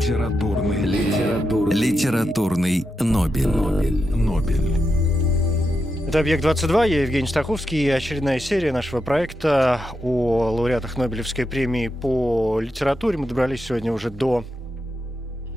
Литературный, литературный, литературный Нобель. Нобель. Нобель. Это «Объект-22», я Евгений Стаховский, и очередная серия нашего проекта о лауреатах Нобелевской премии по литературе. Мы добрались сегодня уже до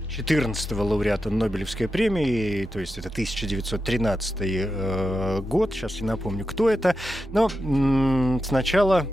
14-го лауреата Нобелевской премии, то есть это 1913 э, год, сейчас я напомню, кто это. Но м- сначала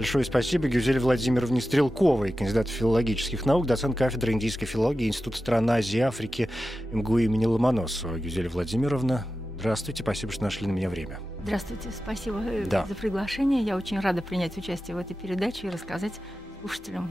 Большое спасибо Гюзель Владимировне Стрелковой, кандидату филологических наук, доцент кафедры индийской филологии Института стран Азии и Африки МГУ имени Ломоносова. Гюзель Владимировна, здравствуйте, спасибо, что нашли на меня время. Здравствуйте, спасибо э, Да. за приглашение. Я очень рада принять участие в этой передаче и рассказать слушателям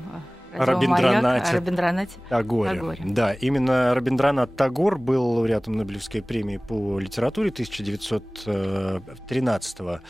э, Рабиндранате. Рабиндранате. Тагоре. Тагоре. Да, именно Рабиндранат Тагор был лауреатом Нобелевской премии по литературе 1913 года.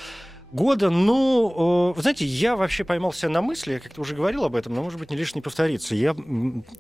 Ну, э, знаете, я вообще поймался на мысли, я как-то уже говорил об этом, но, может быть, не лишне повториться. Я,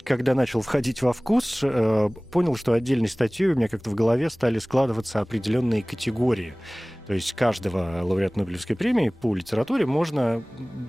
когда начал входить во вкус, э, понял, что отдельной статьей у меня как-то в голове стали складываться определенные категории. То есть каждого лауреата Нобелевской премии по литературе можно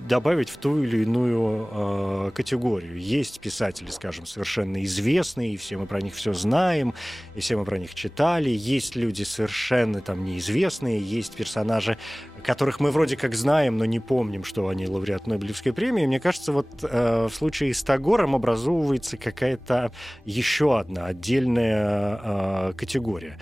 добавить в ту или иную э, категорию. Есть писатели, скажем, совершенно известные, и все мы про них все знаем, и все мы про них читали. Есть люди совершенно там неизвестные, есть персонажи, которых мы вроде как знаем, но не помним, что они лауреат Нобелевской премии. Мне кажется, вот э, в случае с Тагором образовывается какая-то еще одна отдельная э, категория.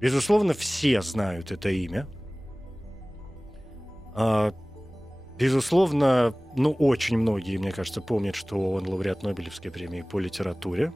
Безусловно, все знают это имя. А, Безусловно, ну, очень многие, мне кажется, помнят, что он лауреат Нобелевской премии по литературе.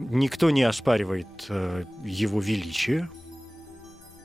Никто не оспаривает э, его величие.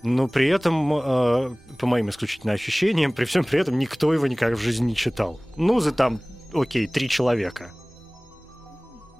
Но при этом, э, по моим исключительно ощущениям, при всем при этом никто его никогда в жизни не читал. Ну, за там, окей, три человека.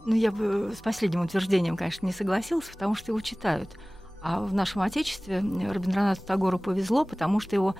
Ну, я бы с последним утверждением, конечно, не согласилась, потому что его читают. А в нашем Отечестве э, Рабиндранату Тагору повезло, потому что его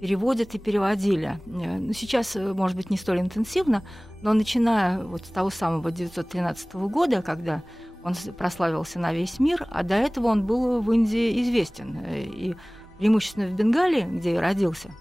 переводят и переводили. Э, Ну, сейчас, э, может быть, не столь интенсивно, но начиная вот с того самого 1913 года, когда он прославился на весь мир, а до этого он был в Индии известен. э, И преимущественно в Бенгалии, где и родился.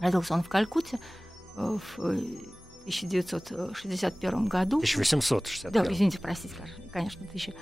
Родился он в Калькутте в э, 1961 году. 1860. Да, извините, простите, конечно, в 1000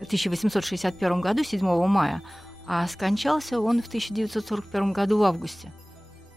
в 1861 году, 7 мая, а скончался он в 1941 году в августе.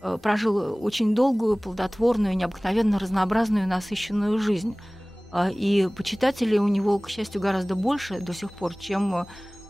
Э, Прожил очень долгую, плодотворную, необыкновенно разнообразную, насыщенную жизнь. Э, И почитателей у него, к счастью, гораздо больше до сих пор, чем э,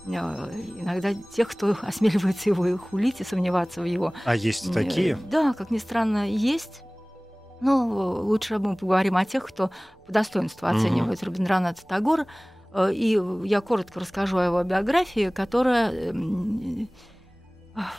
иногда тех, кто осмеливается его хулить и сомневаться в его А есть Э, такие? Да, как ни странно, есть. Ну, лучше мы поговорим о тех, кто по достоинству оценивает Рабиндраната Тагора. Э, И я коротко расскажу о его биографии, которая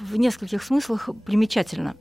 в нескольких смыслах примечательна.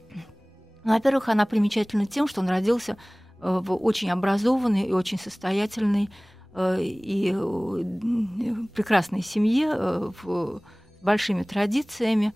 Во-первых, она примечательна тем, что он родился э, в очень образованной и очень состоятельной э, и э, прекрасной семье с большими традициями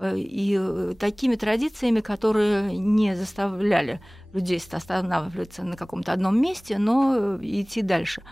и такими традициями, которые не заставляли людей останавливаться на каком-то одном месте, но идти дальше.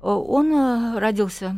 Он родился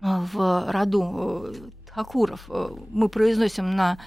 в роду Тхакуров. Э, Мы произносим на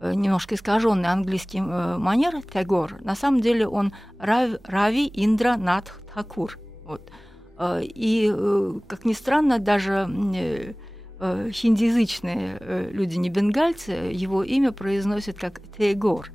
э, немножко искаженный английский э, манер Тагор. На самом деле он Рав- Рави Индра Нат Тхакур. Вот. И, как ни странно, даже хиндиязычные люди, не бенгальцы, его имя произносят как Тегор.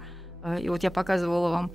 И вот я показывала вам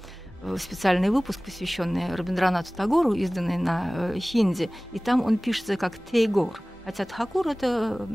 специальный выпуск, посвященный Рабиндранату Тагору, изданный на хинди, и там он пишется как Тейгор. Хотя Тхакур — это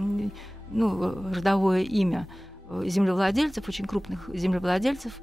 ну, родовое имя э, землевладельцев, очень крупных землевладельцев,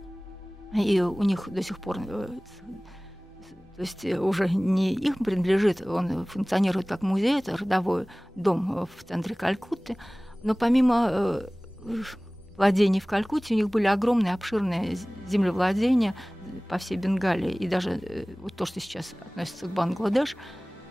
и у них до сих пор э, то есть э, уже не их принадлежит, он функционирует как музей, это родовой дом в центре Калькутты. Но помимо владений в Калькутте, у них были огромные, обширные землевладения по всей Бенгалии, и даже вот то, что сейчас относится к Бангладеш,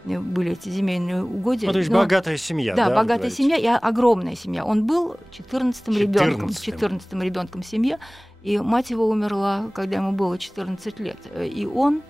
были эти земельные угодья. Ну, то есть Но- богатая семья, да, да? богатая семья и огромная семья. Он был 14-м ребенком, 14-м. 14 ребенком в семье, и мать его умерла, когда ему было 14 лет. И он,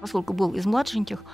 поскольку был из младшеньких,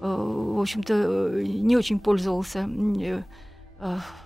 э, в общем-то, э, не очень пользовался э,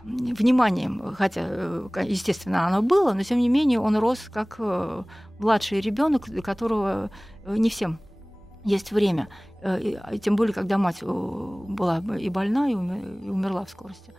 вниманием, хотя, естественно, оно было, но тем не менее он рос как младший ребенок, для которого не всем есть время. Э, и- а Тем более, когда мать э, была и больна, и уме- и умерла в скорости.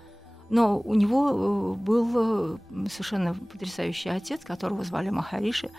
Но у него э, был совершенно потрясающий отец, которого звали Махариши.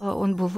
Он был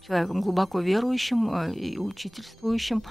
человеком глубоко верующим и учительствующим.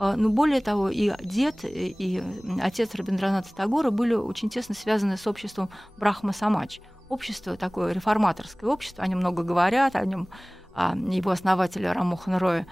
Но более того, и дед, и отец Рабиндраната Тагора были очень тесно связаны с обществом Брахма Самач. Общество такое реформаторское общество, они много говорят о нем, о его основателе Рамохан Роя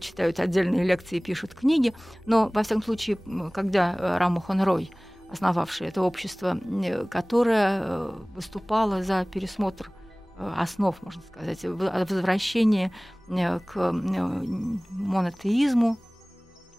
читают отдельные лекции, пишут книги. Но, во всяком случае, когда э, Рамохан Рой, основавший это общество, э, которое э, выступало за пересмотр э, основ, можно сказать, в- о возвращении э, к э, монотеизму,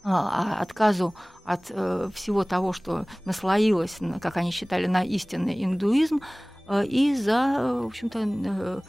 а, а, отказу от э, всего того, что наслоилось, на- как они считали, на истинный индуизм, э, и за, э, в общем-то, э, э,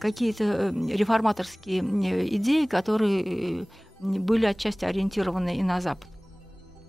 какие-то э, реформаторские э, идеи, которые э, были отчасти ориентированы и на Запад.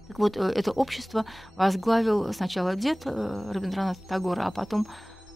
Так вот, э, это общество возглавил сначала дед э, Рабиндраната Тагора, а потом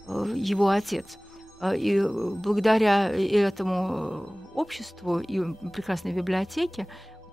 э, его отец. Э, И э, благодаря этому э, обществу и прекрасной библиотеке,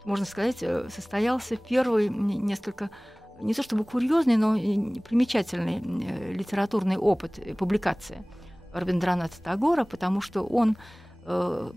можно сказать, э, состоялся первый несколько не то чтобы курьезный, но примечательный э, литературный опыт э, публикации Рабиндраната Тагора, потому что он э,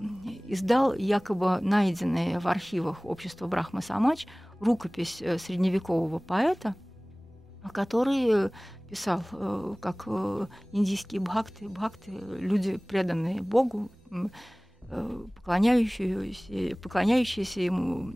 издал якобы найденные в архивах общества Брахма Самач рукопись э, средневекового поэта, который э, писал э, как э, индийские бхакты, бхакты, люди, преданные Богу, э, поклоняющиеся, поклоняющиеся ему,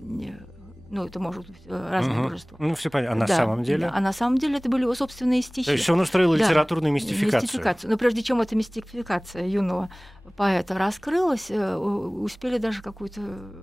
ну, это может быть э, разные Мгм. божества. Ну, все понятно. А на Да, самом деле? да, а на самом деле это были его собственные стихи. То есть он устроил Да. литературную мистификацию. Но прежде чем эта мистификация юного поэта раскрылась, э, успели даже какую-то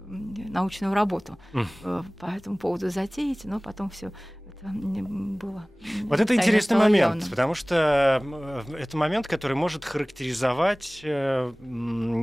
научную работу э, по этому поводу затеять, но потом все это было. Вот это интересный момент, явным. потому что это момент, который может характеризовать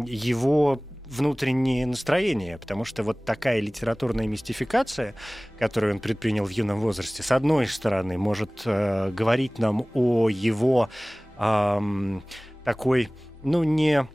его внутреннее настроение, потому что вот такая литературная мистификация, которую он предпринял в юном возрасте, с одной стороны, может э, говорить нам о его ам, такой, ну, не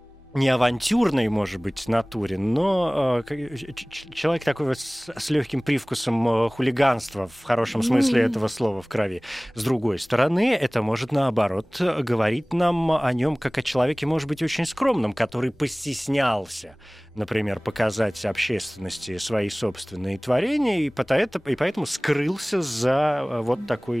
не авантюрной, может быть, натуре, но э, человек такой вот с, с легким привкусом э, хулиганства в хорошем смысле Ну, этого слова в крови. С другой стороны, это может наоборот говорить нам о нем как о человеке, может быть, очень скромном, который постеснялся, например, показать общественности свои собственные творения и, и поэтому скрылся за э, вот такой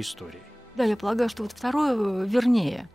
историей. Да, я полагаю, что вот второе э, вернее,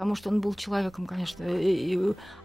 потому что он был человеком, конечно,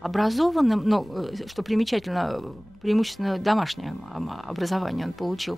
образованным, но, э, что примечательно, э, преимущественно домашнее образование он получил.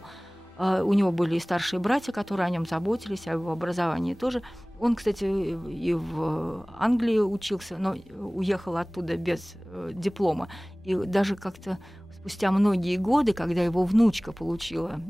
А У него были и старшие братья, которые о нем заботились, о его образовании тоже. Он, кстати, и в Англии учился, но уехал оттуда без э, диплома. И даже как-то спустя многие годы, когда его внучка получила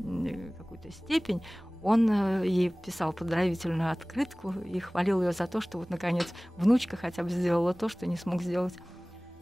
какую-то степень, он э, ей писал поздравительную открытку и хвалил ее за то, что вот наконец внучка хотя бы сделала то, что не смог сделать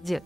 дед.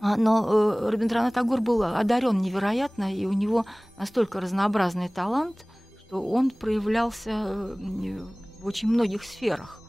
А, Но э, Рабиндранат был одарен невероятно, и у него настолько разнообразный талант, что он проявлялся э, в очень многих сферах.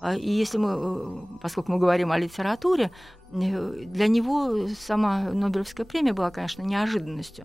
А, И если мы, э, поскольку мы говорим о литературе, для него сама Нобелевская премия была, конечно, неожиданностью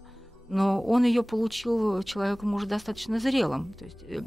но он ее получил человеком уже достаточно зрелым. То есть, э,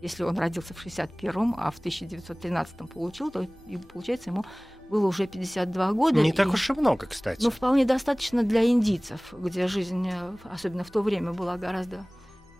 если он родился в 61-м, а в 1913-м получил, то получается ему было уже 52 года. Не и- так уж и много, кстати. ну, вполне достаточно для индийцев, где жизнь, э, особенно в то время, была гораздо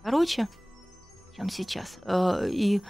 короче, чем сейчас. Э, И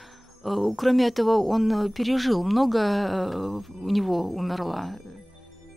кроме этого, он пережил много. У него умерла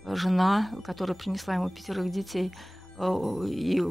жена, которая принесла ему пятерых детей. Э, И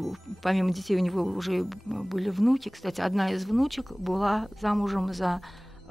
помимо детей у него уже были внуки. Кстати, одна из внучек была замужем за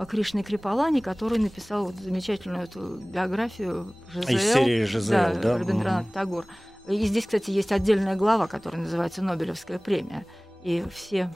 Кришной Крипалани, который написал вот замечательную эту биографию Жизель. Из серии Жизель, да? Рабиндранат Тагор. И здесь, кстати, есть отдельная глава, которая называется «Нобелевская премия». И все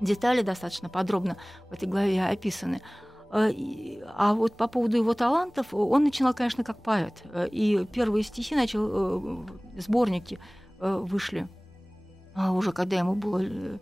детали достаточно подробно в этой главе описаны. Э, а вот по поводу его талантов, он начинал, конечно, как поэт. Э, и первые стихи начал, сборники вышли а уже когда ему было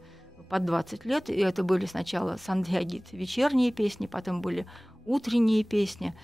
под 20 лет. И это были сначала сандягит, вечерние песни, потом были утренние песни,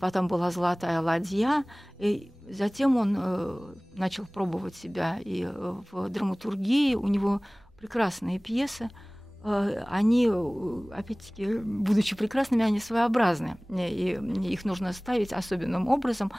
потом была «Золотая ладья». И затем он начал пробовать себя и в драматургии. У него прекрасные пьесы – Э, они, э, опять-таки, будучи прекрасными, они своеобразны, и их нужно ставить особенным образом.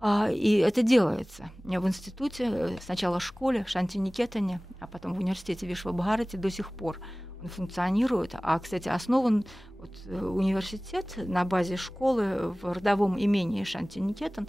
А, и это делается в институте, э, сначала в школе, в Шантиникетане, а потом в университете Вишвабхарати до сих пор он функционирует. А, кстати, основан вот, университет на базе школы в родовом имении Шантиникетан,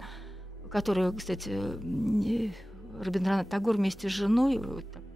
который, кстати, Рабиндранат Тагор вместе с женой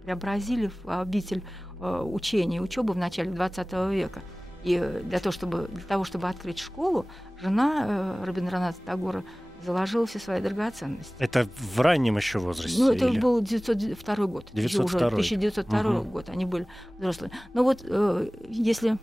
преобразили в обитель Э, учения, учебы в начале XX века. И для того, чтобы, для того, чтобы открыть школу, жена э, Рабиндраната Тагора заложила все свои драгоценности. Это в раннем еще возрасте? Ну, это или? был 902 год. 902. Уже 1902 угу. год они были взрослые. Но вот э, если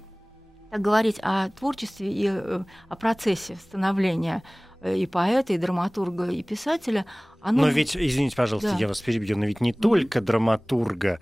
так говорить о творчестве и э, о процессе становления Э, и поэта, и драматурга, и писателя. Оно... Но ведь, извините, пожалуйста, да. я вас перебью, но ведь не только драматурга,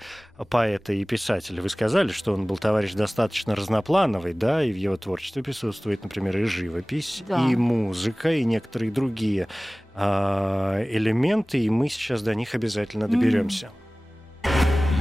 поэта и писателя. Вы сказали, что он был товарищ достаточно разноплановый, да, и в его творчестве присутствует, например, и живопись, да. и музыка, и некоторые другие а, элементы, и мы сейчас до них обязательно доберемся.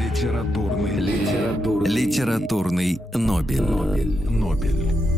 Литературный, литературный, литературный Нобель. Нобель. Нобель.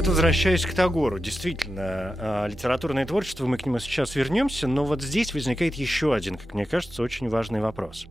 Вот возвращаясь к Тагору, действительно, а, литературное творчество, мы к нему сейчас вернемся, но вот здесь возникает еще один, как мне кажется, очень важный вопрос.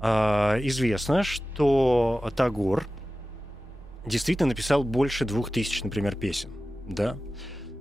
А, известно, что Тагор действительно написал больше двух тысяч, например, песен, да?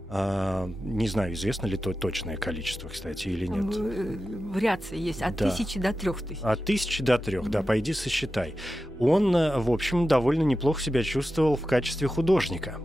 А, не знаю, известно ли то точное количество, кстати, или нет. Э, вариации есть от да. тысячи до трех тысяч. От тысячи до трех, mm-hmm. да, пойди сосчитай. Он, э, в общем, довольно неплохо себя чувствовал в качестве художника.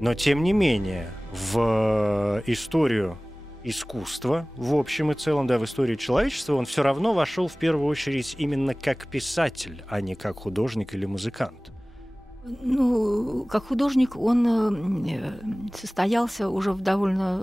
Но тем не менее, в историю искусства, в общем и целом, да, в историю человечества, он все равно вошел в первую очередь именно как писатель, а не как художник или музыкант. Ну, как художник он э, состоялся уже в довольно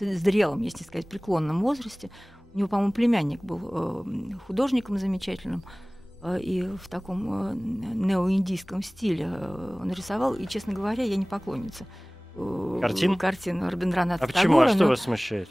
э, зрелом, если сказать, преклонном возрасте. У него, по-моему, племянник был э, художником замечательным. Э, и в таком э, неоиндийском стиле э, он рисовал. И, честно говоря, я не поклонница картин? картин Рабиндраната А почему? Тагора, а что но... вас смущает?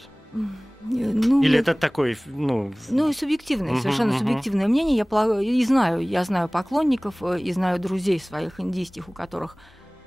Ну, Или это такой, ну... Ну, субъективное, uh совершенно uh субъективное мнение. Я и знаю, я знаю поклонников, и знаю друзей своих индийских, у которых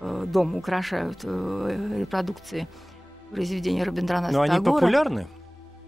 э, дом украшают э, репродукции произведения Рабиндраната Но они популярны?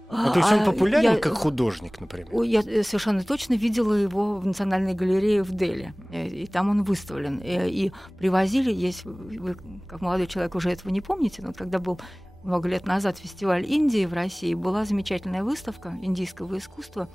А, то есть он а, популярен я, как художник, например? Я э, совершенно точно видела его в Национальной галерее в Дели. Э, и там он выставлен. И, э, и привозили, есть, вы, как молодой человек, уже этого не помните, но когда был много лет назад фестиваль Индии в России, была замечательная выставка индийского искусства.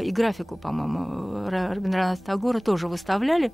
И графику, по-моему, Рабиндраната Тагора тоже выставляли.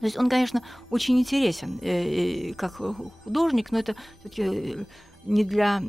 То есть он, конечно, очень интересен как художник, но это все-таки не для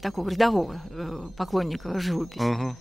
такого рядового э, поклонника живописи. Угу.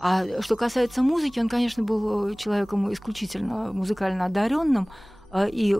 А что касается музыки, он, конечно, был э, человеком исключительно музыкально одаренным. Э, и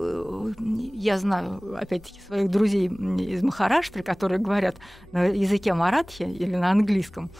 я знаю, опять-таки, своих друзей из Махараштры, которые говорят на языке маратхи или на английском,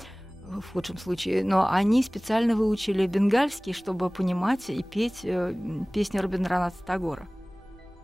в худшем случае, но они специально выучили бенгальский, чтобы понимать и петь песни Рабиндраната Тагора.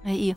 И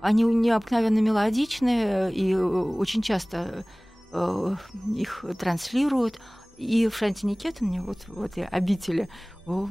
они необыкновенно мелодичные, и э, очень часто э, их транслируют. И в Шантиникетане, вот в этой обители э,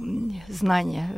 знания,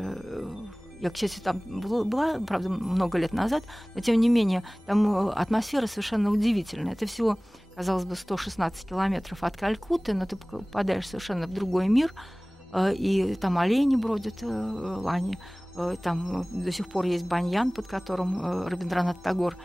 я, к счастью, там была, правда, много лет назад, но тем не менее, там атмосфера совершенно удивительная. Это всего, казалось бы, 116 километров от Калькутты, но ты попадаешь совершенно в другой мир, и там олени бродят, лани, там э, до сих пор есть баньян, под которым э, Рабиндранат Тагор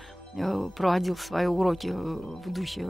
проводил свои уроки в духе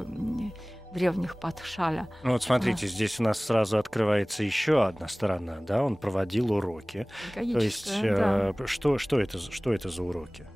древних Патшаля. Ну вот смотрите, а. здесь у нас сразу открывается еще одна сторона, да, он проводил уроки. То есть да. что, что, это, что это за уроки?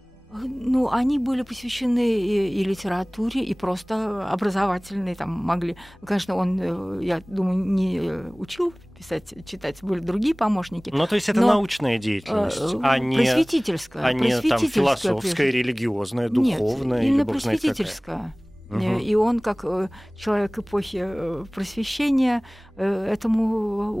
Ну, они были посвящены и, и литературе, и просто образовательные там могли. Конечно, он, я думаю, не учил писать, читать, были другие помощники. Ну, то есть это Но, научная деятельность, э, а не, просветительская. а не там философская, прежде- религиозная, Нет, духовная именно знает какая. просветительская. Э, И он, как э, человек эпохи просвещения, этому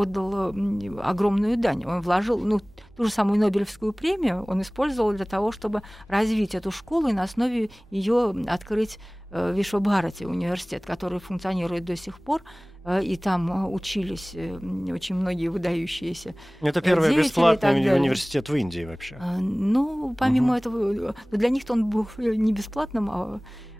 отдал огромную дань. Он вложил ну, ту же самую Нобелевскую премию, он использовал для того, чтобы развить эту школу и на основе ее открыть Вишвабхарати университет, который функционирует до сих пор. Э, И там э, учились э, очень многие выдающиеся Это первый бесплатный университет в Индии вообще. а, Ну, помимо Мгм. этого, для них-то он был не бесплатным, а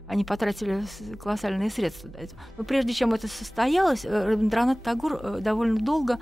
они потратили колоссальные средства. Но прежде чем это состоялось, Рабиндранат Тагур довольно долго,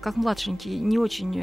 как младшенький, не очень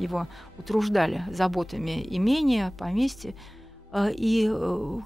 его утруждали заботами имения, поместья. И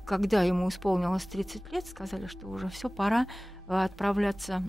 когда ему исполнилось 30 лет, сказали, что уже все, пора отправляться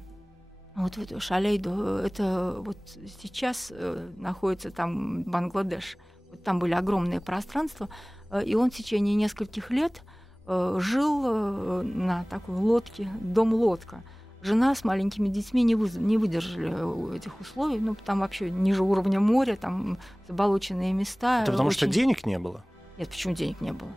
вот в эту Шалейду. Это вот сейчас э, находится там Бангладеш. Вот там были огромные пространства, э, и он в течение нескольких лет э, жил на такой лодке, дом-лодка. Жена с маленькими детьми не, выдержали этих условий, ну, там вообще ниже уровня моря, там заболоченные места. Это потому что очень- денег не было? Нет, почему денег не было?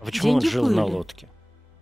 А почему он Деньги жил на были. лодке?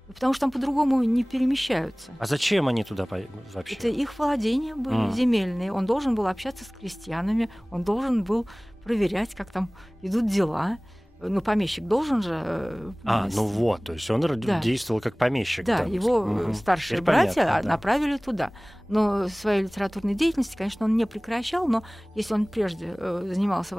Потому что там по-другому не перемещаются. А зачем они туда по- вообще? Это их владения были М. земельные. Он должен был общаться с крестьянами, он должен был проверять, как там идут дела. Ну, помещик должен же... э, А, с- ну вот, то есть он Да. действовал как помещик. Да, там. его Мгм. старшие Теперь братья понятно, да. направили туда. Но своей литературной деятельности, конечно, он не прекращал, но если он прежде э, занимался в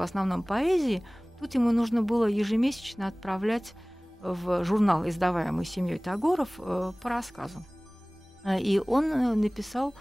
основном поэзией, тут ему нужно было ежемесячно отправлять в журнал, издаваемый семьей Тагоров, э, по рассказу. Э, И он э, написал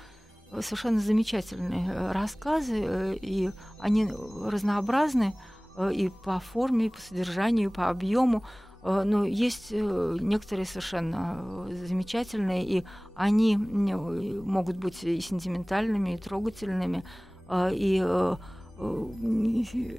э, совершенно замечательные рассказы, и они разнообразны и по форме, и по содержанию, и по объему. Но есть некоторые совершенно замечательные, и они могут быть и сентиментальными, и трогательными, и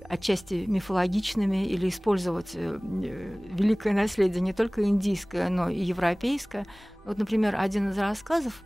отчасти мифологичными, или использовать э, э, великое наследие не только индийское, но и европейское. Вот, например, один из рассказов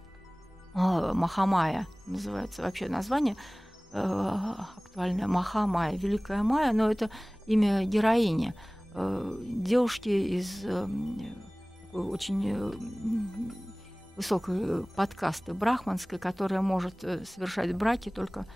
Махамая называется вообще название э, актуальное Махамая, Великая Майя, но это имя героини, э, девушки из э, очень э, высокой э, подкасты брахманской, которая может э, совершать браки только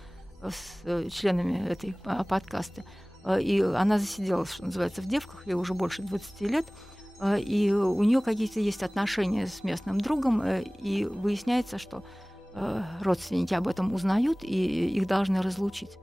с э, членами этой а, подкасты. Э, И она засиделась, что называется, в девках, ей уже больше 20 лет, Э, и у нее какие-то есть отношения с местным другом, и выясняется, что родственники об этом узнают, и их должны разлучить.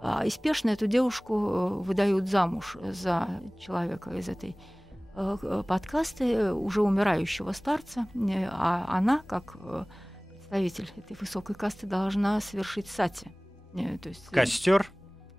А, И спешно эту девушку выдают замуж за человека из этой подкасты, уже умирающего старца, а она, как представитель этой высокой касты, должна совершить сати. Э, То есть, э, Костер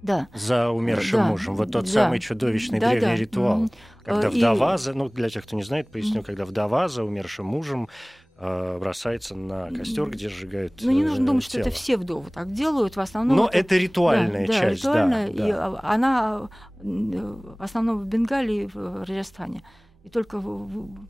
Да. за умершим Да, мужем. Вот тот да. самый чудовищный Да, древний да. ритуал. Мгм. Когда Э, и- вдова, за- ну, для тех, кто не знает, поясню, Мгм. когда вдова за умершим мужем э, бросается на костер, где сжигают Ну, не э, нужно думать, что это тело. все вдовы так делают. В основном Но это- это ритуальная да, часть, да, ритуальная, да, и да. она в основном в Бенгалии, в Раджастане, и только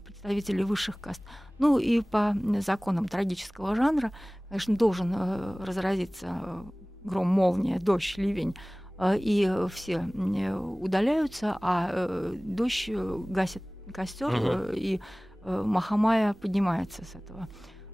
представители высших каст. Ну и по законам трагического жанра, конечно, должен разразиться гром, молния, дождь, ливень, э, и все э, удаляются, а э, дождь гасит костер, э, и Махамая поднимается с этого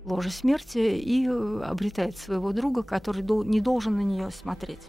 ложа смерти и обретает своего друга, который не должен на нее смотреть.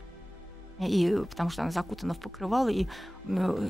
И потому что она закутана в покрывало и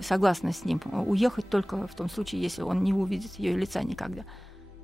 согласна с ним уехать только в том случае, если он не увидит ее лица никогда.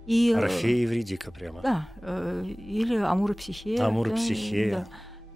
И, Орфея и Евредика прямо. Да, или Амура Психея. Амура Психея. да.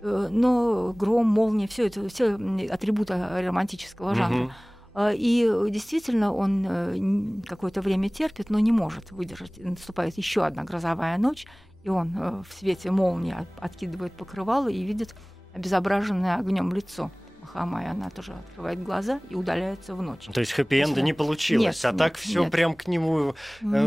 Э, Но гром, молния, все это все атрибуты романтического жанра. А, И действительно он э, какое-то время терпит, но не может выдержать. Наступает еще одна грозовая ночь, и он в свете молнии от- откидывает покрывало и видит обезображенное огнем лицо Махамай. Она тоже открывает глаза и удаляется в ночь. То есть хэппи-энда Да. не получилось, Нет, а так нет, все нет. прям к нему э,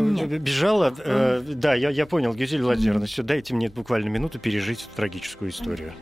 Нет. бежало. Э, Да, я, я понял, Гюзель Владимировна, Мгм. все, дайте мне буквально минуту пережить эту трагическую историю.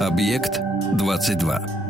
Объект 22.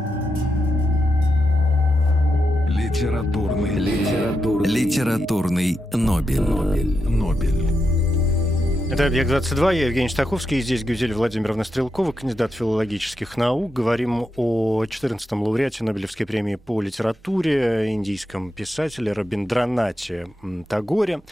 Литературный, литературный, литературный Нобель. Нобель. Нобель. Это «Объект-22», я Евгений Стаховский, и здесь Гюзель Владимировна Стрелкова, кандидат филологических наук. Говорим о 14-м лауреате Нобелевской премии по литературе, индийском писателе Рабиндранате Тагоре.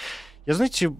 Я, знаете,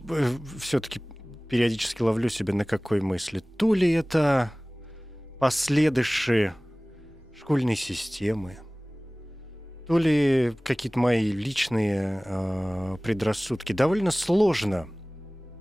все-таки периодически ловлю себя на какой мысли. То ли это последыши школьной системы, то ли какие-то мои личные э, предрассудки. Довольно сложно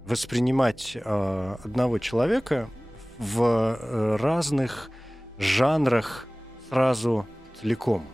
воспринимать э, одного человека в э, разных жанрах сразу целиком.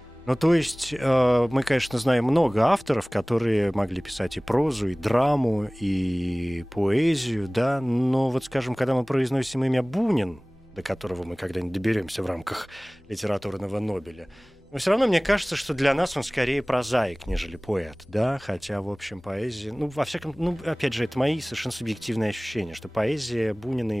Ну, то есть, э, мы, конечно, знаем много авторов, которые могли писать и прозу, и драму, и поэзию, да, но вот, скажем, когда мы произносим имя Бунин, до которого мы когда-нибудь доберемся в рамках литературного Нобеля, но все равно мне кажется, что для нас он скорее прозаик, нежели поэт, да, хотя, в общем, поэзия, ну, во всяком, ну, опять же, это мои совершенно субъективные ощущения, что поэзия Бунина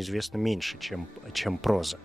известна меньше, чем, чем проза.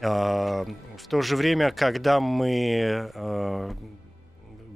А, в то же время, когда мы а,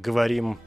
говорим,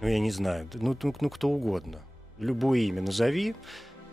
ну, я не знаю, ну, ну, ну кто угодно, любое имя назови,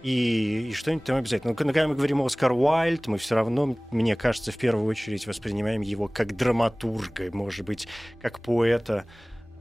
и, и что-нибудь там обязательно. Но когда мы говорим о Оскар Уайльд, мы все равно, мне кажется, в первую очередь воспринимаем его как драматурга, может быть, как поэта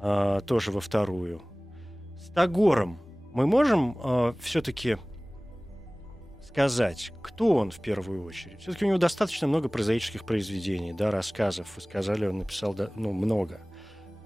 э, тоже во вторую. С Тагором мы можем э, все-таки сказать, кто он в первую очередь. Все-таки у него достаточно много прозаических произведений, да, рассказов. Вы сказали, он написал да, ну, много.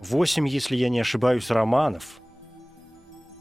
Восемь, если я не ошибаюсь, романов –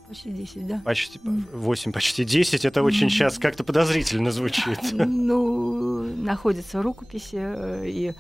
Почти 10, да. Почти 8, почти 10. Это очень сейчас как-то подозрительно звучит. Ну, находятся рукописи э, и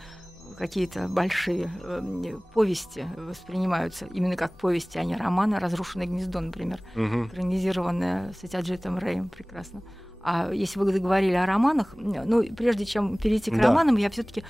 какие-то большие э, повести воспринимаются именно как повести, а не романы. «Разрушенное гнездо», например, угу. экранизированное с Сатяджитом Рэем прекрасно. А если вы заговорили о романах, ну, прежде чем перейти к да. романам, я все таки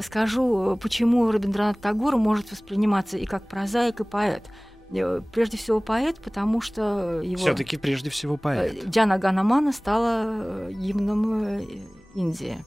скажу, почему Рабиндранат Тагор может восприниматься и как прозаик, и поэт. Э, прежде всего поэт, потому что его... Все-таки прежде всего поэт. Э, Джана Ганамана стала э, гимном Индии.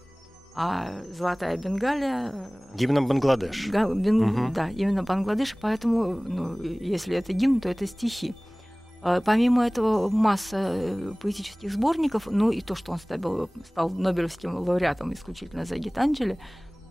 А Золотая Бенгалия... Гимном Бангладеш. Га, бен, угу. Да, именно Бангладеш, поэтому, ну, если это гимн, то это стихи. Помимо этого, масса поэтических сборников, ну и то, что он стал, стал Нобелевским лауреатом исключительно за Гитанджели,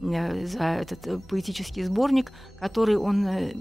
за этот э, поэтический сборник, который он э,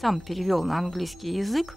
сам перевел на английский язык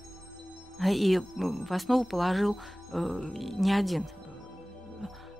и в основу положил не один,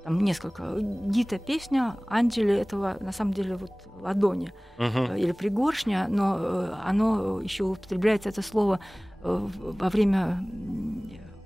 там несколько. Гита песня, Анджели этого на самом деле вот ладони uh-huh. или пригоршня, но оно еще употребляется это слово во время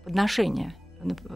подношения.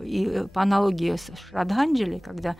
И по аналогии с Шрадханджели, когда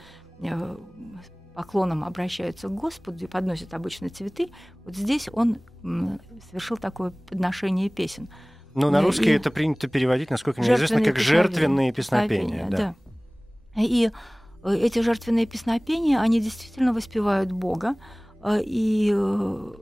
поклоном обращаются к Господу и подносят обычно цветы, вот здесь он совершил такое подношение песен. Но на русский и это принято переводить, насколько мне известно, как жертвенные песнопения. Да. да. И э, эти жертвенные песнопения, они действительно воспевают Бога, э, и э,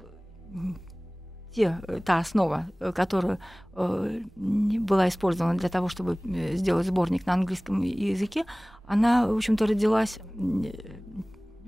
те, та основа, которая была использована для того, чтобы сделать сборник на английском языке, она, в общем-то, родилась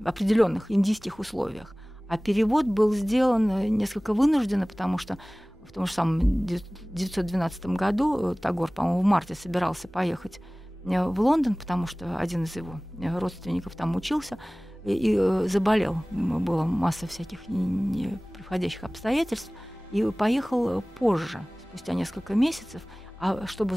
определенных индийских условиях. А перевод был сделан э, несколько вынужденно, потому что в том же самом 1912 году э, Тагор, по-моему, в марте собирался поехать э, в Лондон, потому что один из его родственников там учился и, и заболел. Была масса всяких неприходящих обстоятельств. И поехал позже, спустя несколько месяцев. А чтобы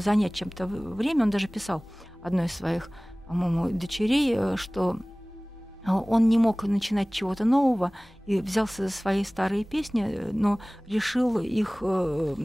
занять чем-то время, он даже писал одной из своих, по-моему, дочерей, что он не мог начинать чего-то нового и взялся за свои старые песни, но решил их э,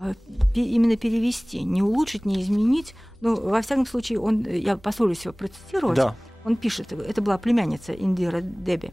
э, именно перевести, не улучшить, не изменить. Ну, во всяком случае, он, я позволю себе процитировать. Да. Он пишет, это была племянница Индира Деби.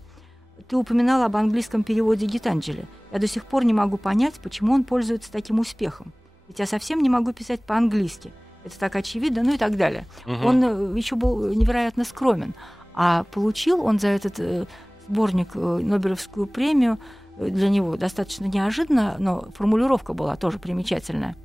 Ты упоминала об английском переводе Гитанджели. Я до сих пор не могу понять, почему он пользуется таким успехом. Ведь я совсем не могу писать по-английски. Это так очевидно, ну и так далее. Угу. Он э, еще был невероятно скромен. А получил он за этот э, сборник э, Нобелевскую премию э, для него достаточно неожиданно, но формулировка была тоже примечательная.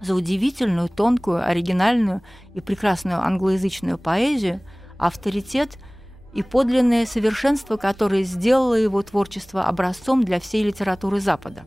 За удивительную, тонкую, оригинальную и прекрасную англоязычную поэзию, авторитет и подлинное совершенство, которое сделало его творчество образцом для всей литературы Запада.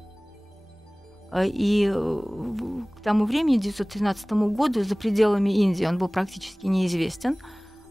И к тому времени, 1913 году, за пределами Индии он был практически неизвестен,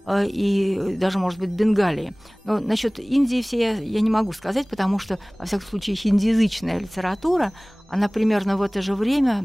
и даже, может быть, Бенгалии. Но насчет Индии все я, я не могу сказать, потому что, во всяком случае, хиндиязычная литература, она примерно в это же время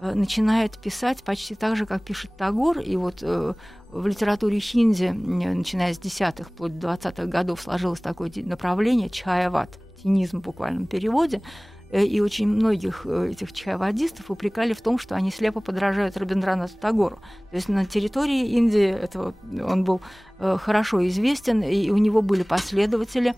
Э, начинает писать почти так же, как пишет Тагор. И вот э, в литературе хинди, начиная с десятых, вплоть 20-х годов, сложилось такое направление чаеват, тенизм в буквальном переводе. Э, и очень многих этих чаевадистов упрекали в том, что они слепо подражают Рабиндранату Тагору. То есть на территории Индии этого он был хорошо известен, и у него были последователи.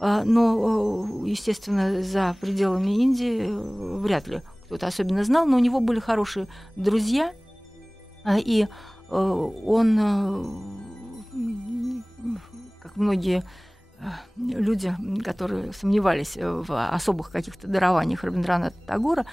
Но, естественно, за пределами Индии вряд ли кто-то особенно знал, но у него были хорошие друзья, а, и э, он, э, как многие э, люди, которые сомневались в особых каких-то дарованиях Рабиндраната Тагора,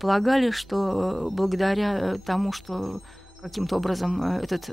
полагали, что благодаря тому, что каким-то образом этот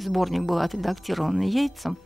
сборник был отредактирован Яйцем,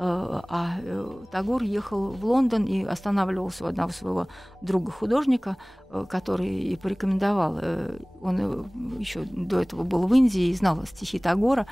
Э, а э, Тагор ехал в Лондон и останавливался у одного своего друга-художника, э, который и порекомендовал. Он еще до этого был в Индии и знал стихи Тагора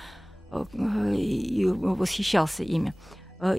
и восхищался ими.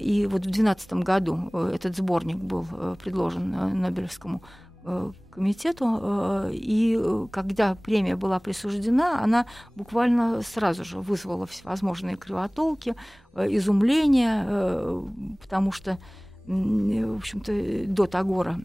И вот в 2012 году этот сборник был предложен Нобелевскому Э, комитету, э, и э, когда премия была присуждена, она буквально сразу же вызвала всевозможные кривотолки, изумление, потому что в общем-то, до Тагора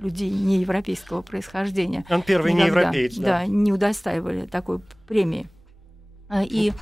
людей неевропейского происхождения. Он первый не европеец, да. Да, не удостаивали такой премии. И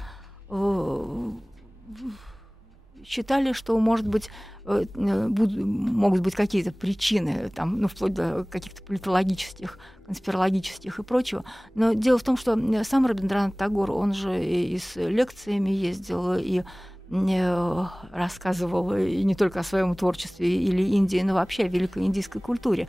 считали, что, может быть, э, э, могут быть какие-то причины, там, ну, вплоть до каких-то политологических, конспирологических и прочего. Но дело в том, что сам Рабиндранат Тагор, он же и с лекциями ездил, и э, рассказывал и не только о своем творчестве или Индии, но вообще о великой индийской культуре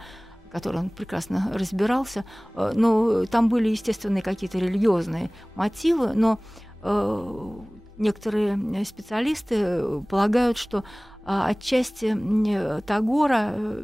которой он прекрасно разбирался. Но там были, естественно, какие-то религиозные мотивы, но некоторые специалисты э, полагают, что а, отчасти Тагора э,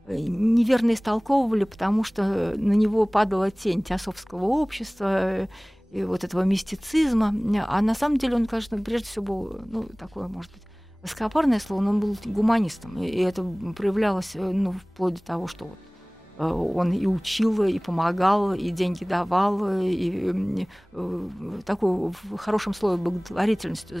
неверно истолковывали, потому что на него падала тень теософского общества, э, и вот этого мистицизма. А на самом деле он, конечно, прежде всего был, ну, такое, может быть, высокопарное слово, но он был гуманистом. И это проявлялось, ну, вплоть до того, что вот Э, он и учил, и помогал, и деньги давал, и э, такой в хорошем слове благотворительностью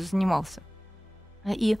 занимался. И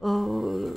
э,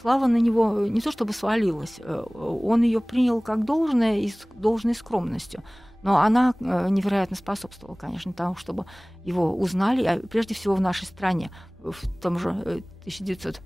слава на него не то чтобы свалилась, он ее принял как должное и с должной скромностью. Но она невероятно способствовала, конечно, тому, чтобы его узнали, а прежде всего в нашей стране. В том же 1900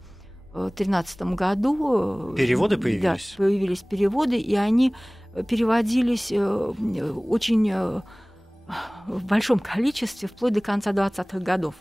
2013 году. Э, Переводы появились? Да, появились переводы, и они э, переводились э, очень в большом количестве вплоть до конца 20-х годов.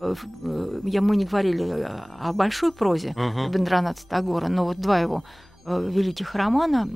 Я, мы не говорили о большой прозе uh-huh. Бендраната Тагора, но вот два его великих романа,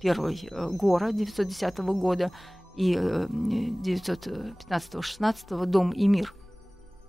первый «Гора» 910 года и 915-16 «Дом и мир»,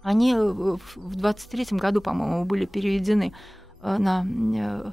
они э, в 23 году, по-моему, были переведены э, на э,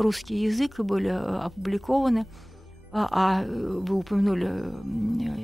русский язык и были опубликованы. А, а вы упомянули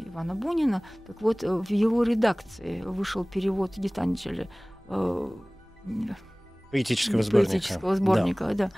Ивана Бунина, так вот в его редакции вышел перевод Гитанджели поэтического сборника. Поэтического сборника, да. да.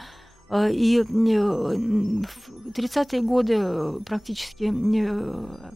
А, и в 30-е годы практически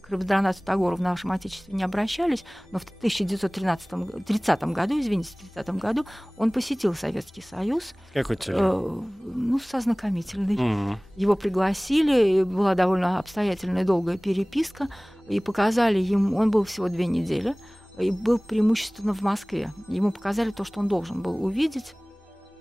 к Рабиндранату Тагору в нашем Отечестве не обращались, но в 1913 30 году, извините, в 30 году он посетил Советский Союз. Какой целью? Э, ну, со знакомительной. Mm-hmm. Его пригласили, была довольно обстоятельная долгая переписка, и показали ему, он был всего две недели, и был преимущественно в Москве. Ему показали то, что он должен был увидеть,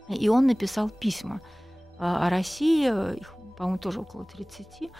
и он написал письма – о России, их, по-моему, тоже около 30.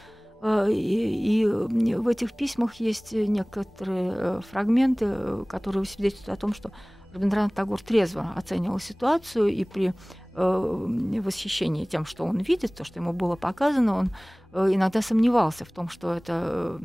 А, и, и в этих письмах есть некоторые э, фрагменты, э, которые свидетельствуют о том, что Рабиндранат Тагор трезво оценивал ситуацию и при э, восхищении тем, что он видит, то, что ему было показано, он иногда сомневался в том, что это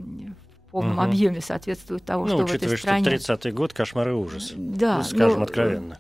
полном Мгм. объеме соответствует того, Ну, что в учитывая, этой что стране. 30-й год, кошмар и ужас. Да, Ну, скажем но, откровенно.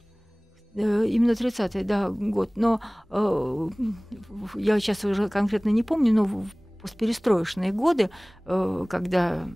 Э, Именно 30-й, да, год. Но э, я сейчас уже конкретно не помню, но в постперестроечные годы, э, когда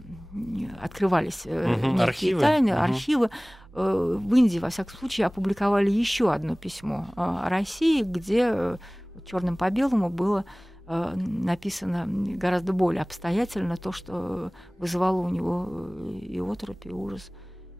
открывались э, некие архивы. тайны, архивы, э, в Индии, во всяком случае, опубликовали еще одно письмо э, о России, где черным по белому было э, написано гораздо более обстоятельно то, что вызывало у него э, и оторопь, и ужас, и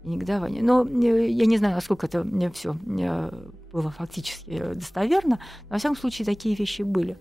негодование. Но э, я не знаю, насколько это все было фактически э, достоверно, но, во всяком случае, такие вещи были.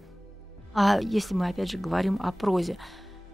А если мы, опять же, говорим о прозе,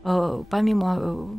э, помимо э,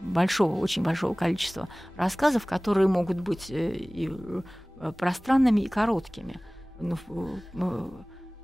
большого, очень большого количества рассказов, которые могут быть э, и э, пространными, и короткими, ну, э,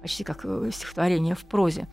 почти как э, стихотворение в прозе.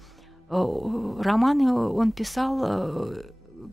Э, Романы он писал, э,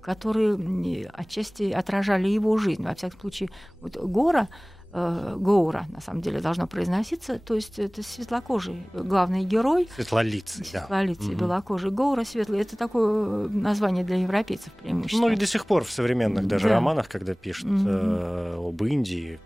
которые отчасти отражали его жизнь. Во всяком случае, вот Гора, э, Гоура, на самом деле, должно произноситься, то есть это светлокожий главный герой, Светлолицый, да. светлолицый, Мгм. белокожий, Гоура светлый. Это такое э, название для европейцев преимущественно. Ну и до сих пор в современных даже Да. романах, когда пишут э, об Индии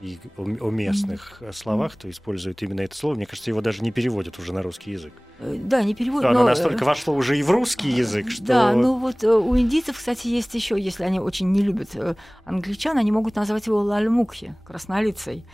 и о, местных э, словах, то используют именно это слово. Мне кажется, его даже не переводят уже на русский язык. Э, Да, не перевод, Оно но, э, настолько вошло уже и в русский язык, что... Да, ну вот у индийцев, кстати, есть еще, если они очень не любят англичан, они могут назвать его лальмукхи, краснолицей.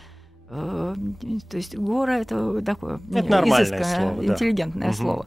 То есть гора это такое Это нормальное изысканное, слово, да. интеллигентное Мгм. слово.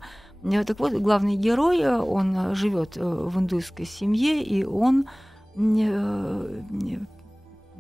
Так вот, главный герой, он живет в индуйской семье, и он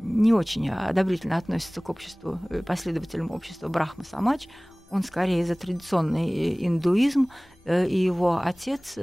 не, очень одобрительно относится к обществу, э, последователям общества Брахма Самач. Он скорее за традиционный э, индуизм, э, и его отец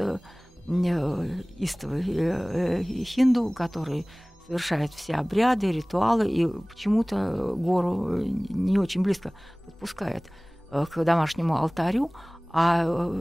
истовый хинду, который совершает все обряды, ритуалы, и почему-то гору не очень близко подпускает к домашнему алтарю, а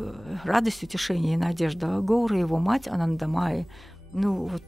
радость, утешение и надежда Гоура, его мать Анандамай, ну вот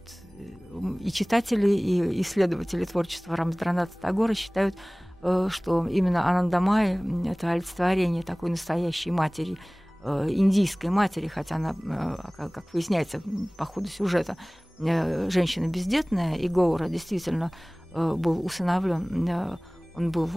и читатели, и исследователи творчества Рамздраната Тагора считают, э, что именно Анандамай это олицетворение такой настоящей матери, э, индийской матери, хотя она, э, как- выясняется по ходу сюжета, женщина бездетная, и Гоура действительно был усыновлен. Он был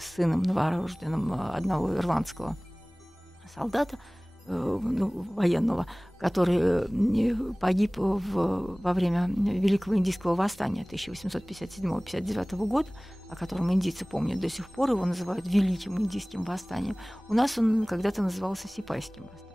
сыном новорожденным одного ирландского солдата, ну, военного, который э, погиб в, во время Великого Индийского восстания 1857-59 года, о котором индийцы помнят до сих пор, его называют Великим Индийским восстанием. У нас он когда-то назывался Сипайским восстанием.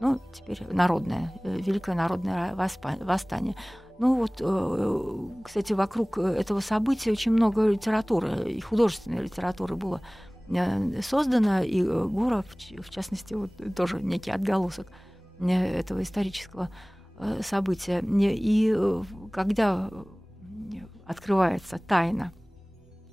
Ну, теперь народное, э, Великое народное восстание. Ну вот, э, кстати, вокруг этого события очень много литературы, и художественной литературы было э, создано, и э, Гора, в частности, вот тоже некий отголосок э, этого исторического события. И когда открывается тайна,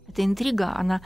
эта интрига, она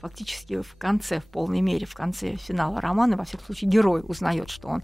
фактически в конце, в полной мере, в конце финала романа, во всяком случае, герой узнает, что он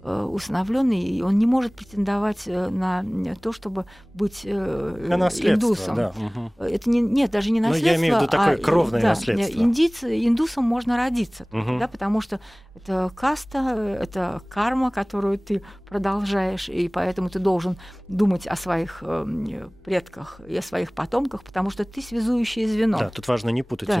усыновленный, и он не может претендовать э, на м, то, чтобы быть э, На наследство, индусом. да. Это не, нет, даже не Ну, я наследство. имею в виду такое а, кровное да, наследство. Индийцы, индусам можно родиться, Мгм. да, потому что это каста, это карма, которую ты продолжаешь, и поэтому ты должен думать о своих э, предках и о своих потомках, потому что ты связующее звено. Да, тут важно не путать Да.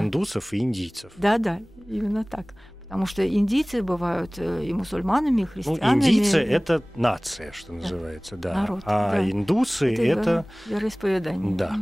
индусов и индийцев. Да, да, именно так. Потому что индийцы бывают э, и мусульманами, и Ну, христианами. индийцы это нация, что называется, да. Народ, а да. индусы Это это, веро- вероисповедание. Да.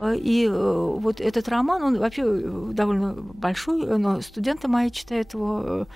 Э, И э, вот этот роман, он вообще э, довольно большой, но студенты мои читают его,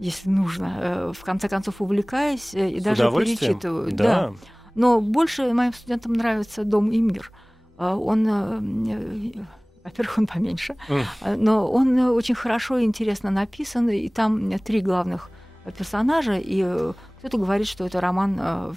если нужно, в конце концов увлекаясь и с даже перечитывают. Да. Но больше моим студентам нравится «Дом и мир». Э, Он, во-первых, он поменьше, э, но он э, очень хорошо и интересно написан, и там э, три главных э, персонажа, и кто-то говорит, что это роман в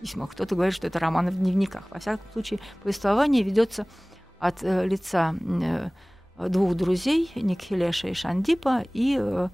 письмах, кто-то говорит, что это роман в дневниках. Во всяком случае, повествование ведется от лица двух друзей, Никхилеша и Шандипа, и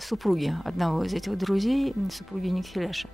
супруги одного из этих друзей, супруги Никхилеша.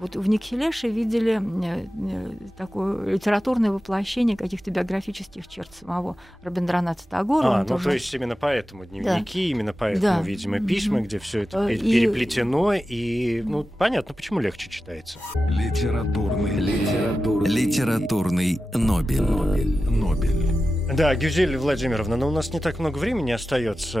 Вот в Никхилеше видели э, э, такое литературное воплощение каких-то биографических черт самого Рабиндраната Тагора. А, ну тоже... то есть именно поэтому дневники, да. именно поэтому, да. видимо, письма, где все это и... переплетено, и, ну, понятно, почему легче читается. Литературный, литературный, литературный Нобель. Нобель. Нобель. Да, Гюзель Владимировна, но у нас не так много времени остается.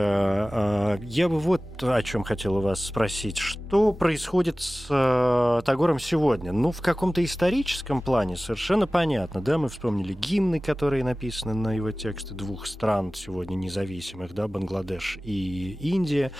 А, я бы вот о чем хотел у вас спросить. Что происходит с э, Тагором сегодня? Ну, в каком-то историческом плане совершенно понятно, да, мы вспомнили гимны, которые написаны на его тексты двух стран сегодня независимых, да, Бангладеш и Индия.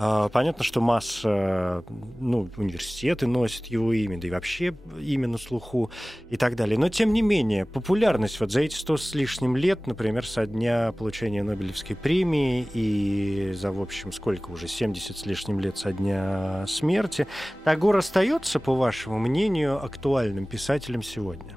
А, понятно, что масса, ну, университеты носят его имя, да и вообще имя на слуху и так далее. Но, тем не менее, популярность вот за эти сто с лишним лет, например, со дня получения Нобелевской премии и за, в общем, сколько уже, 70 с лишним лет со дня смерти, Тагор остается, по вашему мнению, актуальным писателем сегодня?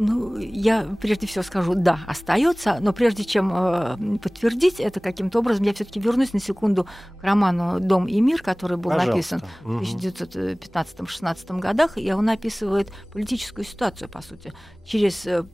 Ну, я прежде всего скажу, да, остается, но прежде чем э, подтвердить это каким-то образом, я все-таки вернусь на секунду к роману «Дом и мир», который был Пожалуйста. написан в 1915-16 годах, и он описывает политическую ситуацию, по сути, через э,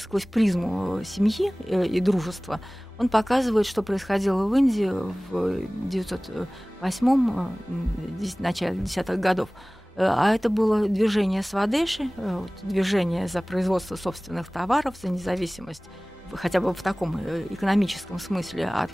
сквозь призму семьи э, и дружества. Он показывает, что происходило в Индии в 1908 э, начале десятых годов. Э, а это было движение Свадеши, э, движение за производство собственных товаров, за независимость, хотя бы в таком э, экономическом смысле от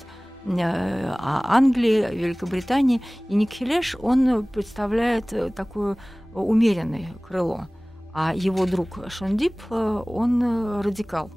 а Англии, Великобритании. И Никхилеш, он представляет такое умеренное крыло. А его друг Шандип, он радикал.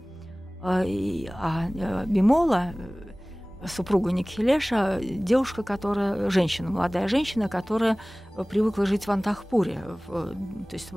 А Бимола, супруга Никхилеша, девушка, которая, женщина, молодая женщина, которая привыкла жить в Антахпуре, в, то есть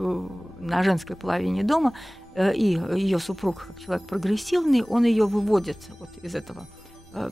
на женской половине дома, э, и ее супруг, как человек прогрессивный, он ее выводит вот из этого. Э,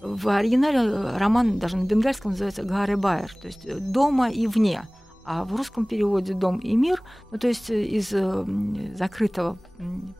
в оригинале роман даже на бенгальском называется «Гарри Байер», то есть «дома и вне», а в русском переводе «дом и мир», ну, то есть из закрытого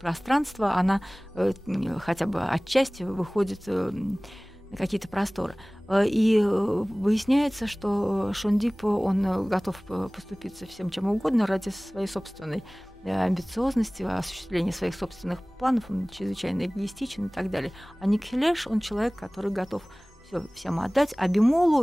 пространства она э, хотя бы отчасти выходит на какие-то просторы. Э, и э, выясняется, что Шондип, он готов поступиться всем чем угодно ради своей собственной амбициозности, осуществления своих собственных планов, он чрезвычайно эгоистичен и так далее. А Никхилеш, он человек, который готов все всем отдать, а Бимолу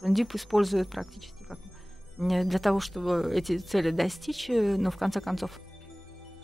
Шондип использует практически как для того, чтобы эти цели достичь, но в конце концов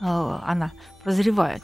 она прозревает.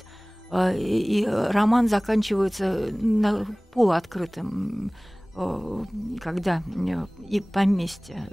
Э, и роман заканчивается на полуоткрытым, э, когда э, и поместье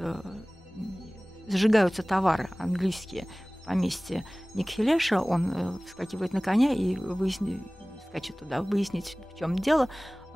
зажигаются товары английские в поместье Никхилеша, он вскакивает на коня и выяснит, скачет туда, выяснить, в чем дело.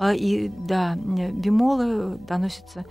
И до Бимолы доносится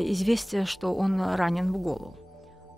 известие, что он ранен в голову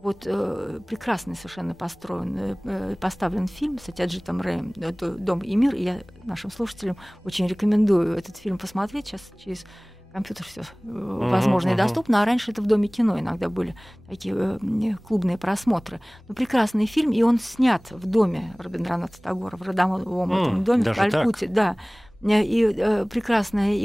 вот э, прекрасный совершенно построен, э, э поставлен фильм с Атяджитом Рэем «Дом и мир». И я нашим слушателям очень рекомендую этот фильм посмотреть. Сейчас через компьютер все uh-huh, возможно uh-huh. и доступно. А раньше это в Доме кино иногда были такие э, клубные просмотры. Но прекрасный фильм, и он снят в доме Рабиндраната Тагора, в родовом mm, этом доме в Калькутте. Да. Э, и э, прекрасная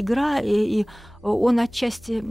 игра, и, и он отчасти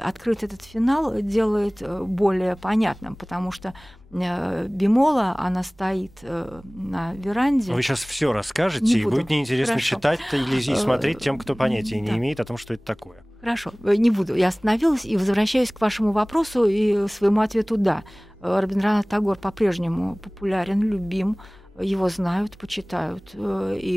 открыт этот финал делает э, более понятным, потому что э, Бимола, она стоит на веранде. Вы сейчас все расскажете, не и буду. будет неинтересно Хорошо. читать или смотреть тем, кто понятия да. не имеет о том, что это такое. Хорошо, не буду. Я остановилась и возвращаюсь к вашему вопросу и своему ответу «да». Рабиндранат Тагор по-прежнему популярен, любим, его знают, почитают. Э, и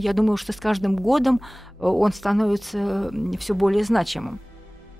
я думаю, что с каждым годом э, он становится все более значимым.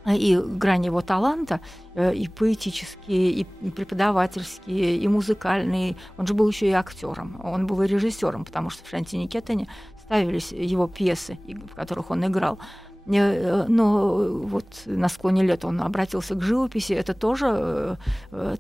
И грани его таланта, э, и поэтические, и преподавательские, и музыкальные. Он же был еще и актером, он был и режиссером, потому что в Шантине Кетане ставились его пьесы, в которых он играл. Но вот на склоне лет он обратился к живописи, это тоже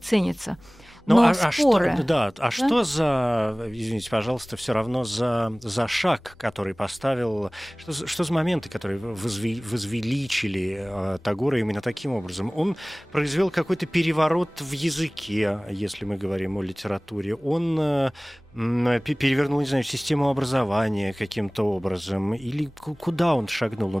ценится. Ну, но а, споры. А что, да, а да? что за, извините, пожалуйста, все равно за, за шаг, который поставил, что, что за моменты, которые возви, возвеличили э, Тагора именно таким образом? Он произвел какой-то переворот в языке, если мы говорим о литературе. Он э, перевернул, не знаю, систему образования каким-то образом, или куда он шагнул? Ну,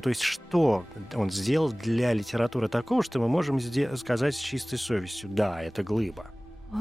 то есть что он сделал для литературы такого, что мы можем сказать с чистой совестью, да, это глыба?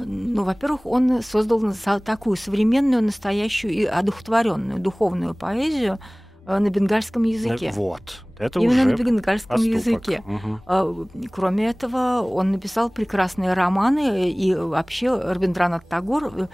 Ну, во-первых, он создал такую современную, настоящую и одухотворенную духовную поэзию э, на бенгальском языке. Вот. Это Именно на бенгальском поступок. языке. Угу. Кроме этого, он написал прекрасные романы, и вообще Рабиндранат Тагор э,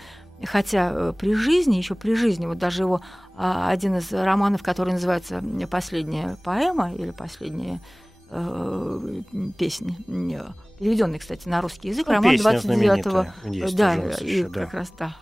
хотя э, при жизни, еще при жизни, вот даже его а, один из романов, который называется «Последняя поэма» или «Последняя э, песня», переведенный, кстати, на русский язык, ну, роман 29-го. Да, и да. как раз, да,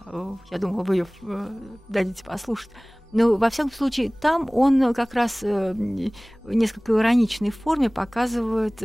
я думала, вы ее э, дадите послушать. Но, во всяком случае, там он как раз э, в несколько ироничной форме показывает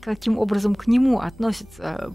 каким образом к нему относится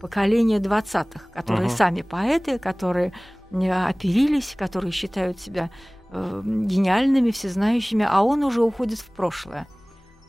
поколение 20-х, которые uh-huh. сами поэты, которые оперились, которые считают себя э, гениальными, всезнающими, а он уже уходит в прошлое.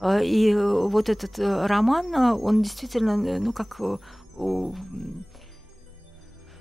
Э, и вот этот э, роман, он действительно, ну, как у,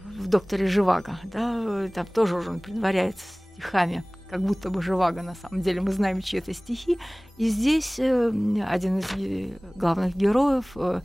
в «Докторе Живаго», да, там тоже уже он предваряется стихами как будто бы Живаго, на самом деле, мы знаем чьи это стихи. И здесь э, один из главных героев, э, э,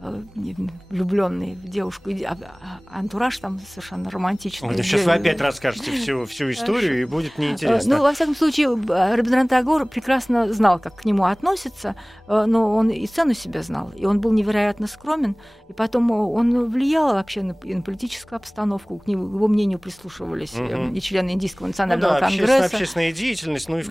влюбленный в девушку, а, а, антураж там совершенно романтичный. Вот, сейчас вы опять расскажете всю, всю историю, и будет неинтересно. Ну, во всяком случае, Рабиндран Тагор прекрасно знал, как к нему относятся, но он и цену себя знал, и он был невероятно скромен, и потом он влиял вообще на, на политическую обстановку, к нему, его мнению прислушивались угу. и члены Индийского национального ну, да, конгресса. Общественная, деятельность, ну и в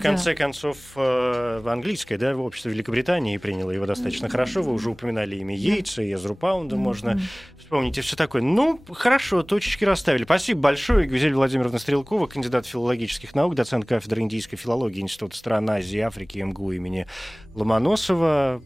конце да. концов в английское, да, в обществе Великобритании приняло его достаточно хорошо, вы уже упоминали имя Йейтса, и Эзру Паунда, угу. можно вспомнить и все такое. Ну, хорошо, точечки расставили. Спасибо большое. Гвизель Владимировна Стрелкова, кандидат филологических наук, доцент кафедры индийской филологии Института стран Азии и Африки МГУ имени Ломоносова.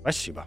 Спасибо.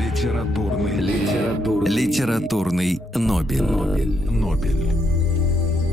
Литературный, литературный, литературный Нобель. Нобель. Нобель.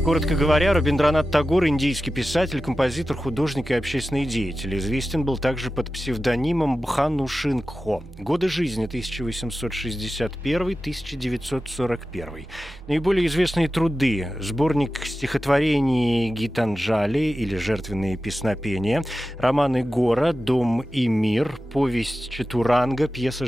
Коротко говоря, Рабиндранат Тагор – индийский писатель, композитор, художник и общественный деятель. Известен был также под псевдонимом Бхану Шингхо. Годы жизни 1861-1941. Наиболее известные труды – сборник стихотворений Гитанджали или «Жертвенные песнопения», романы Гора, «Дом и мир», повесть Четуранга, пьеса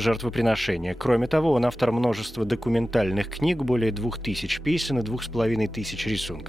«Жертвоприношение». Кроме того, он автор множества документальных книг, более двух тысяч песен и двух с половиной тысяч рисунков.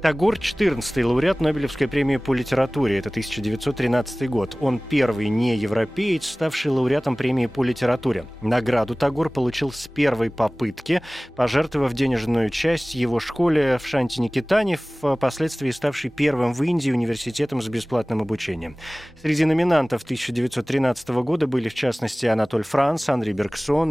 Тагор – 14-й лауреат Нобелевской премии по литературе. Это 1913 год. Он первый не европеец, ставший лауреатом премии по литературе. Награду Тагор получил с первой попытки, пожертвовав денежную часть его школе в Шанти-Никитане, впоследствии ставшей первым в Индии университетом с бесплатным обучением. Среди номинантов 1913 года были, в частности, Анатоль Франц, Андрей Бергсон,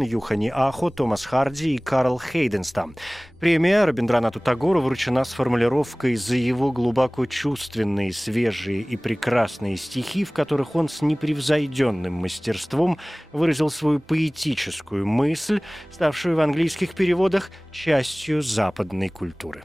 Юхани Ахо, Томас Харди и Карл Хейденстам. Премия Рабиндранату Тагору вручена с формулировкой за его глубоко чувственные, свежие и прекрасные стихи, в которых он с непревзойденным мастерством выразил свою поэтическую мысль, ставшую в английских переводах частью западной культуры.